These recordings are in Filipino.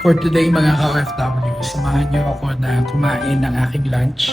For today mga ka-OFW, samahan niyo ako na kumain ng aking lunch.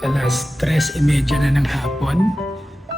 Alas 3.30 na ng hapon.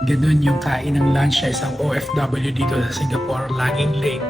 Ganun yung kain ng lunch sa isang OFW dito sa Singapore, laging late.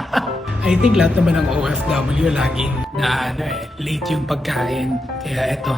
I think lahat naman ng OFW laging na ano eh, late yung pagkain. Kaya eto,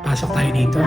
pasok tayo dito.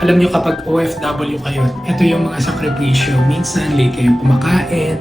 Alam nyo kapag OFW kayo, ito yung mga sakripisyo. Minsan late kayong kumakain,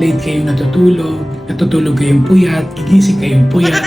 late kayong natutulog, natutulog kayong puyat, gigising kayong puyat.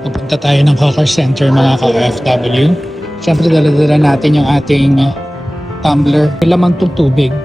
Pupunta tayo ng Hawker Center mga ka-OFW. Siyempre dala-dala natin yung ating tumbler. May Lamang tong tubig.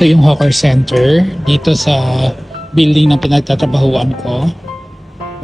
Ito yung Hawker Center dito sa building na pinagtatrabahuan ko.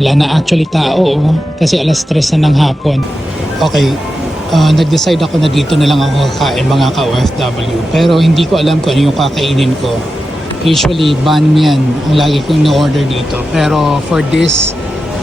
Wala na actually tao kasi alas 3 na ng hapon. Okay, ah, nag-decide ako na dito na lang ako kakain mga ka-OFW. Pero hindi ko alam kung ano yung kakainin ko. Usually, ban yan ang lagi kong na-order dito. Pero for this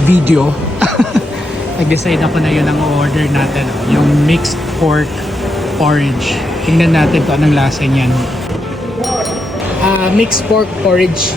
video, nag-decide ako na yun ang order natin. oh, Yung mixed pork porridge. Tingnan natin kung anong lasa niyan. Mixed pork porridge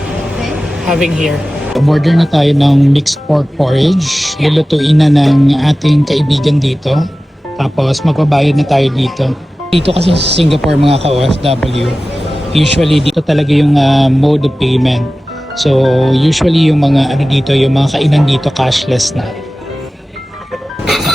having here. Order na tayo ng mixed pork porridge. Lulutuin na ng ating kaibigan dito. Tapos magbabayad na tayo dito. Dito kasi sa Singapore mga ka-OFW, usually dito talaga yung ah, mode of payment. So usually yung mga ano dito, yung mga kainan dito cashless na.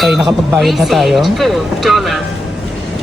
Okay, nakapagbayad na tayo.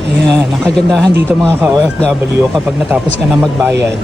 Ayan, ang kagandahan dito mga ka-OFW kapag natapos ka na magbayad,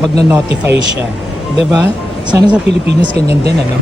magno-notify siya. 'Di ba? Sana sa Pilipinas ganyan din, ano?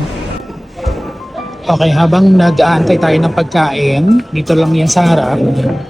Okay, habang nag-aantay tayo ng pagkain, dito lang yan sa harap,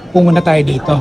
pumunta tayo dito.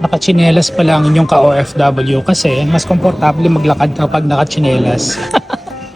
Nakachinelas pa lang yung ka-OFW kasi mas komportable maglakad kapag nakachinelas.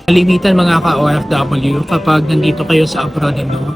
Kalimitan mga ka-OFW kapag nandito kayo sa abroad, ano,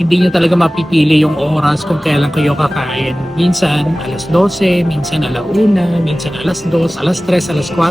hindi nyo talaga mapipili yung oras kung kailan kayo kakain. Minsan, alas 12, minsan alauna, minsan alas 2, alas 3, alas 4.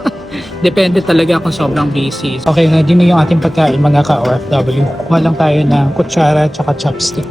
Depende talaga kung sobrang busy. Okay, ready na yung ating pagkain mga ka-OFW. Kuha lang tayo ng kutsara at chopstick.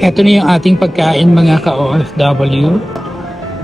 Ito na yung ating pagkain mga ka-OFW.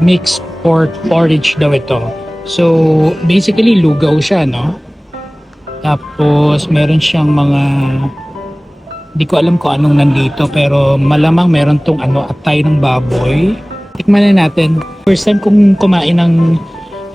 Mixed pork porridge daw ito. So, basically lugaw siya, no? Tapos, meron siyang mga Di ko alam kung anong nandito pero malamang meron tong ano atay ng baboy. Tikman na natin. First time kong kumain ng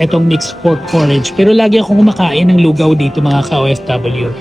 etong mixed pork porridge. Pero lagi akong kumakain ng lugaw dito mga ka-OFW.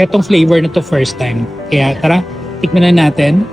Etong flavor na to first time. Kaya tara, tikman na natin.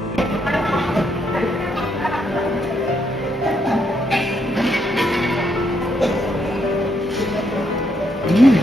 Mm,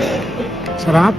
sarap.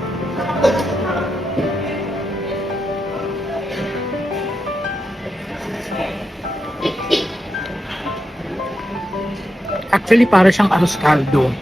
Actually, para siyang arroz caldo.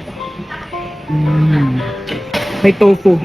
Mm. May tofu.